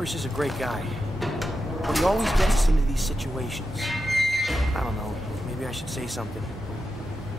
Irish is a great guy, but he always gets us into these situations. I don't know, maybe I should say something.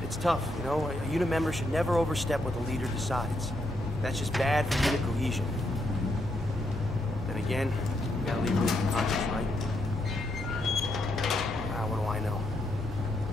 It's tough, you know? A, unit member should never overstep what the leader decides. That's just bad for unit cohesion. Then again, you gotta leave room for conscience, right? Ah, what do I know?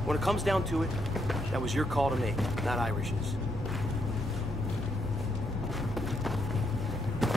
When it comes down to it, that was your call to make, not Irish's.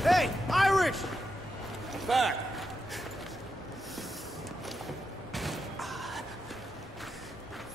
Hey, Irish! Back!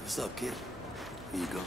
What's up, kid? Here you go.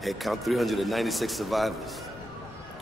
Head count 396 survivors.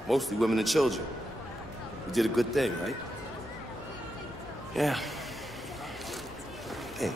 Mostly women and children. We did a good thing, right? Yeah, Hey,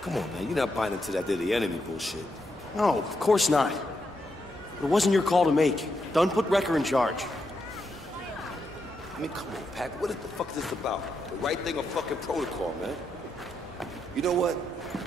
come on, man. You're not buying into that they're the enemy bullshit. No, of course not. It wasn't your call to make. Dunn put Recker in charge. I mean, come on, Pac. What the fuck is this about? The right thing or fucking protocol, man? You know what?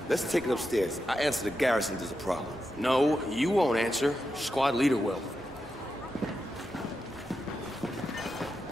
Let's take it upstairs. I answer the garrison there's a problem. No, you won't answer. Squad leader will.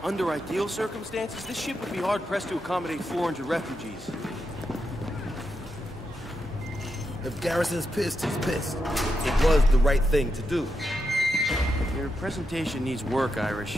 Under ideal circumstances, this ship would be hard-pressed to accommodate 400 refugees. If Garrison's pissed, he's pissed. It was the right thing to do. Your presentation needs work, Irish.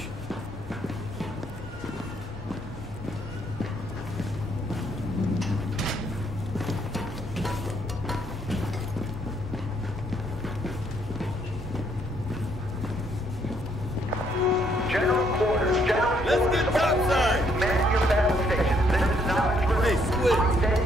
General quarters, general Let's get topside! Man your battle stations. This is not a drill. Hey, Squid!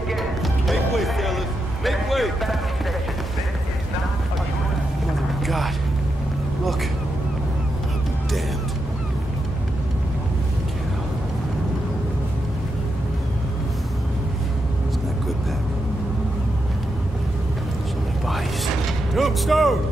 Tombstone!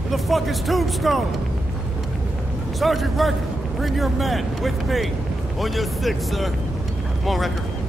Where the fuck is Tombstone? Sergeant Recker, bring your men with me. On your six, sir. Come on, Recker.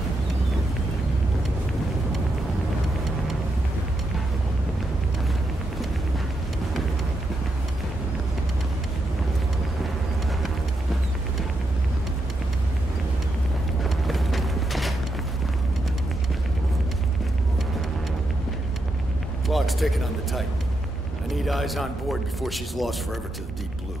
Ticking on the Titan. I need eyes on board before she's lost forever to the deep blue.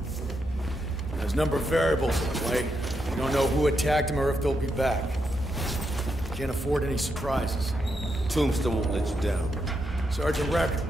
There's a number of variables in play. We don't know who attacked them or if they'll be back. Can't afford any surprises. Tombstone won't let you down. Sergeant Recker,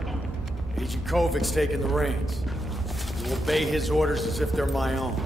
Agent Kovic's taking the reins. You obey his orders as if they're my own.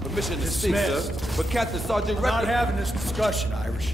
Permission to speak, sir. But Captain Sergeant We're not having this discussion, Irish.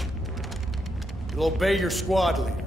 You'll obey your squad leader.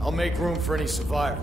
I'll make room for any survivors.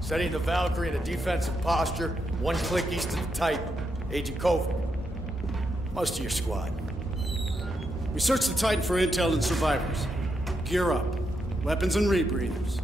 Setting the Valkyrie in a defensive posture, one click east of the Titan. Agent Kovic. Most of your squad. We searched the Titan for intel and survivors. Gear up. Weapons and rebreathers.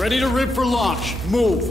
Ready to rip for launch. Move.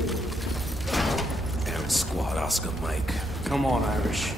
Aaron Squad, Oscar Mike. Come on, Irish.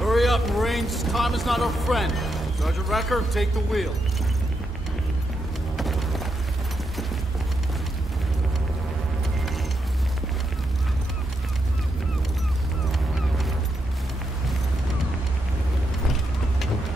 Hurry up, Marines. Time is not our friend. Sergeant Recker, take the wheel.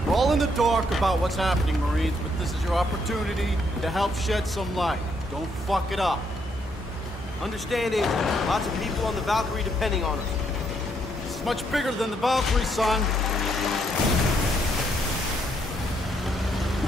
We're all in the dark about what's happening, Marines, but this is your opportunity to help shed some light. Don't fuck it up. Understand, Understanding, lots of people on the Valkyrie depending on us. It's much bigger than the Valkyrie, son.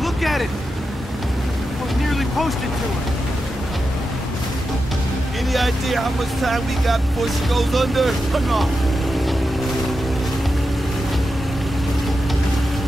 Look at it! We're nearly posted to it. Any idea how much time we got before she goes under? Enough.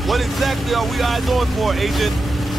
What exactly are we eyes on for, Agent?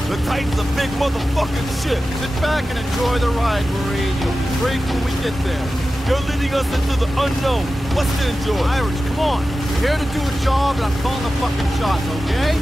The Titan's a big motherfucking ship. Sit back and enjoy the ride, Marine. You'll be great when we get there. You're leading us into the unknown. What's to enjoy? Irish, come on! We're here to do a job, and I'm calling the fucking shots, okay?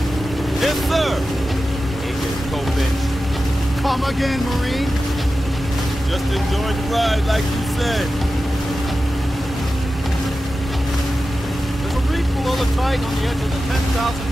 Yes, sir. Agent Kovic. Come again, Marine. Just enjoy the ride, like you said. There's a reef below the Titan on the edge of the 10,000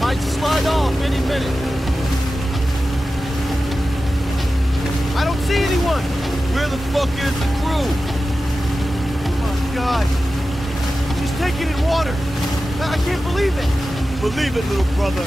Might slide off any minute. I don't see anyone! Where the fuck is the crew? Oh my god. She's taking in water. I I can't believe it. Believe it, little brother.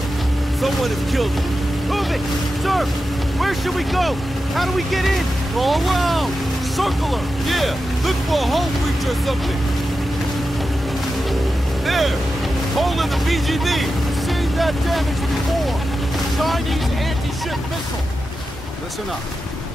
Someone has killed her. Move it! Sir! Where should we go? How do we get in? Go around! Circle her! Yeah, look for a hole breach or something. That damage before. Chinese anti-ship missile. Listen up.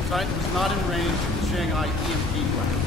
Titan was not in range of the Shanghai EMP weapon.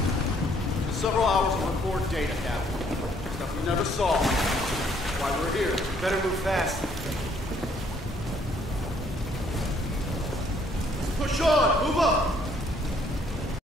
For several hours of record data captured. Stuff we never saw. Why we're here. Better move fast. Push on! Move up!